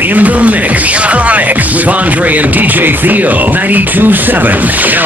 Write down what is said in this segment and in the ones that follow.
In the Mix. In the Mix. With Andre and DJ Theo. 92.7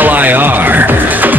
LIR.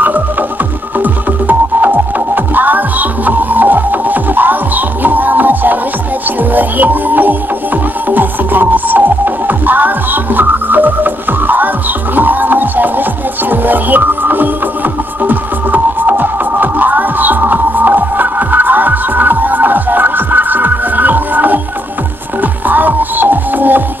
In the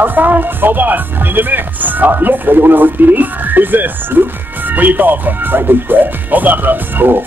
Okay. Hold on. In the mix. Uh, yes, I get one of those CDs. Who's this? Luke, Where you calling from? Franklin Square. Hold on, bro. Cool.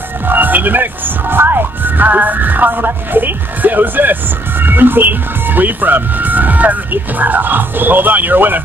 In the mix. Hi. Um, calling about the city. Yeah, who's this? Lucy Where you from? from East Seattle. Hold on, you're a winner.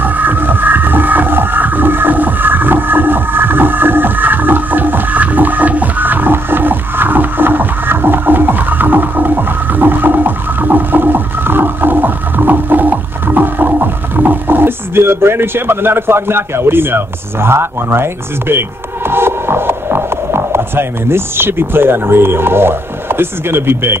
The brand new champ on the 9 o'clock knockout. What do you know? This is a hot one, right? This is big. I'll tell you, man, this should be played on the radio more. This is going to be big.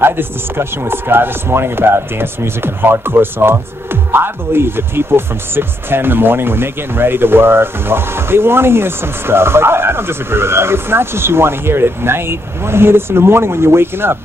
I had this discussion with Sky this morning about dance music and hardcore songs. I believe that people from 6 to 10 in the morning, when they're getting ready to work, and they want to hear some stuff. Like, I, I don't disagree with that. like, it's not just you want to hear it at night, you want to hear this in the morning when you're waking up.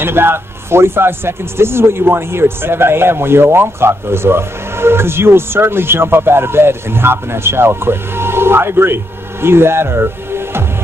In about 45 seconds, this is what you want to hear at 7 a.m. when your alarm clock goes off. Because you will certainly jump up out of bed and hop in that shower quick. I agree. Either that or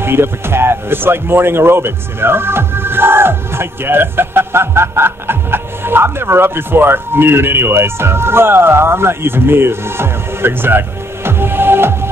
beat up a cat. Or It's like morning aerobics, you know? I guess. I'm never up before noon anyway, so. Well, I'm not using me as an example. Exactly.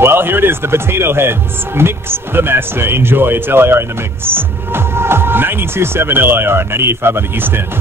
Well, here it is, the Potatoheads. Mix the Master. Enjoy. It's LIR in the mix. 92.7 LIR, 98.5 on the East End.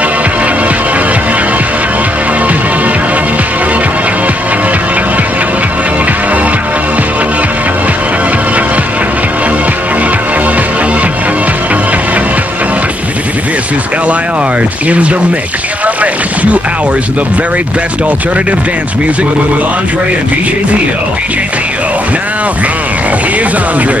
LIR's In the Mix. In the Mix. Two hours of the very best alternative dance music with, with Andre and DJ Theo. DJ Theo. Now, now, here's Andre.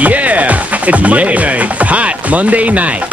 Yeah, it's Monday night. Hot Monday night.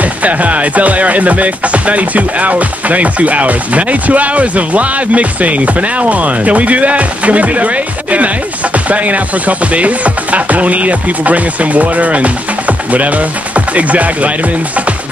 it's LIR in the mix. 92 hours. 92 hours. 92 hours of live mixing from now on. Can we do that? Can we That'd do be that? great. That'd be nice. Banging out for a couple days. Won't eat. Have people bring us some water and whatever, Exactly. vitamins,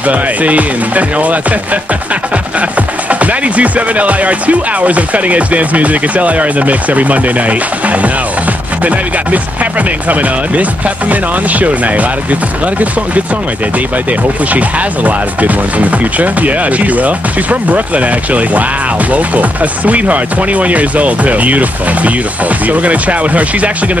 the Right. C, and you know all that stuff. 92.7 LIR. Two hours of cutting edge dance music. It's LIR in the mix every Monday night. I know. Tonight we got Miss Peppermint coming on. Miss Peppermint on the show tonight. A lot of good, a lot of good song, good song right there, day by day. Hopefully, she has a lot of good ones in the future. Yeah, she's, she will. she's from Brooklyn, actually. Wow, local. A sweetheart, 21 years old, too. Beautiful, beautiful, So we're going to chat with her. She's actually going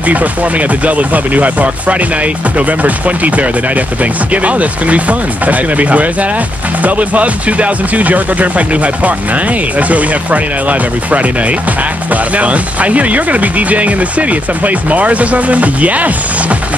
to be performing at the Dublin Pub in New Hyde Park Friday night, November 23rd, the night after Thanksgiving. Oh, that's gonna be fun. That's gonna be hot. Where's that at? Dublin Pub, 2002, Jericho Turnpike, New Hyde Park. Nice. That's where we have Friday Night Live every Friday night. Packed, a lot of Now, fun. I hear you're going to be DJing in the city at some place, Mars or something? Yes,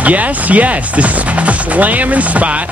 yes, yes. The s- slamming spot,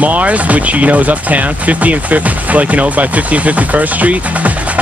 Mars, which you know is uptown, 50 and 50, like you know by 50 and 51st Street,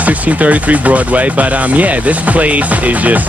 1633 Broadway. But um, yeah, this place is just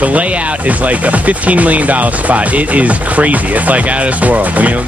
the layout is like a 15 million dollar spot. It is crazy. It's like out of this world. I mean,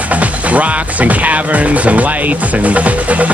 rocks and caverns and lights, and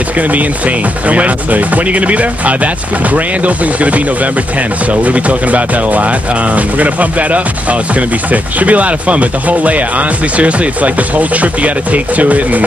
it's gonna be insane. I And mean, when, honestly. when are you going to be there? Uh, that's grand opening is going to be November 10th, so we'll be talking about that a lot. Um, We're going to pump that up. Oh, it's gonna be sick. Should be a lot of fun, but the whole layout, honestly, seriously, it's like this whole trip you got to take to it, and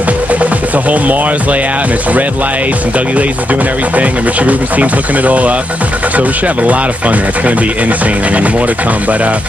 it's a whole Mars layout, and it's red lights, and Dougie Lays is doing everything, and Richard Rubenstein's hooking it all up. So we should have a lot of fun there. It's gonna be insane. I mean, more to come, but uh,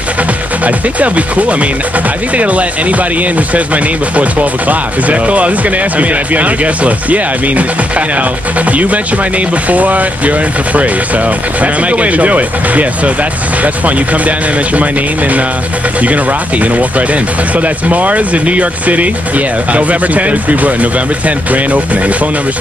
I think that'll be cool. I mean, I think they're gonna let anybody in who says my name before 12 o'clock. Is that So- cool? I was just going to ask I you, mean, can I be on I your guest list? Yeah, I mean, you know, you mention my name before, you're in for free. So I mean, That's I a might good way to trouble. do it. Yeah, so that's that's fun. You come down and mention my name, and uh, you're gonna rock it. You're gonna walk right in. So that's Mars in New York City. Yeah, uh, November 10th? November 10th, grand opening. The phone number is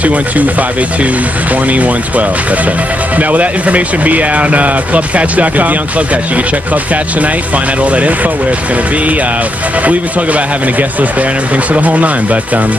212-582-2112. That's right. Now, with that information be on uh, It's gonna be clubcatch.com? on Club Catch. You can check Clubcatch tonight, find out all that info, where it's gonna be. Uh, we'll even talk about having a guest list there and everything, so the whole nine. But um,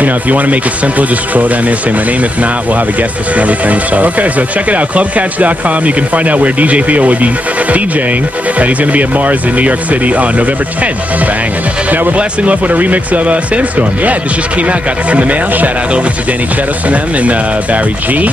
you know, if you want to make it simple, just scroll down there, say my name. If not, we'll have a guest list and everything. So Okay, so check it out, clubcatch.com. You can find out where DJ Theo will be DJing, and he's going to be at Mars in New York City on November 10th. banging. Now, we're blasting off with a remix of uh, Sandstorm. Yeah, this just came out. Got this in the mail. Shout out over to Danny Chetos and them and uh, Barry G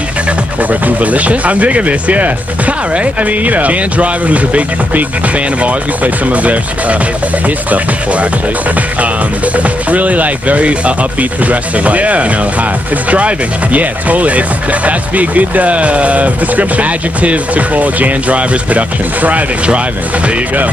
over at Goobalicious. I'm digging this, yeah. All right. I mean, you know. Jan Driver, who's a big, big fan of ours. We played some of their uh, his, stuff before, actually. Um, it's really like very uh, upbeat, progressive, like Yeah. you know, hot. It's driving. Yeah, totally. It's that's be a good uh, Description? adjective to call Jan Driver's production. Driving. Driving. There you go.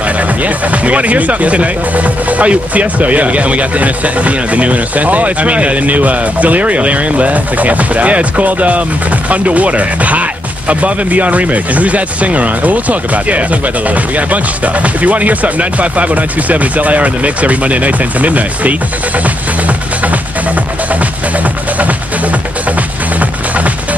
But, uh, yeah. You We want to hear something tonight? Stuff. Oh, you Tiesto, Yeah, yeah. we got, and we got the innocent, you know, the new innocent. Oh, that's I mean, right. uh, the new uh, Delerium. Delerium. I can't spit out. Yeah, it's called um, Underwater. hot. Above and Beyond Remix. And who's that singer on? Well, talk about that. Yeah. We'll talk about that later. We got a bunch of stuff. If you want to hear something, 955-0927. It's LIR in the mix every Monday night, 10 to midnight. Steve?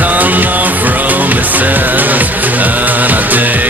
Sun of Rome is set, and our day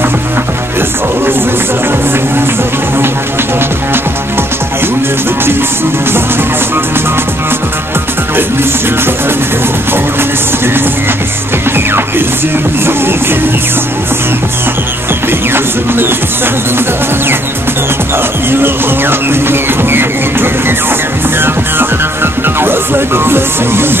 like a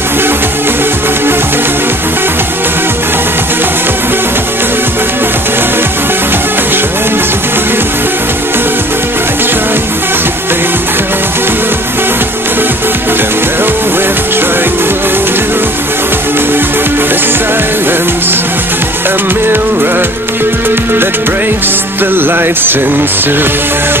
that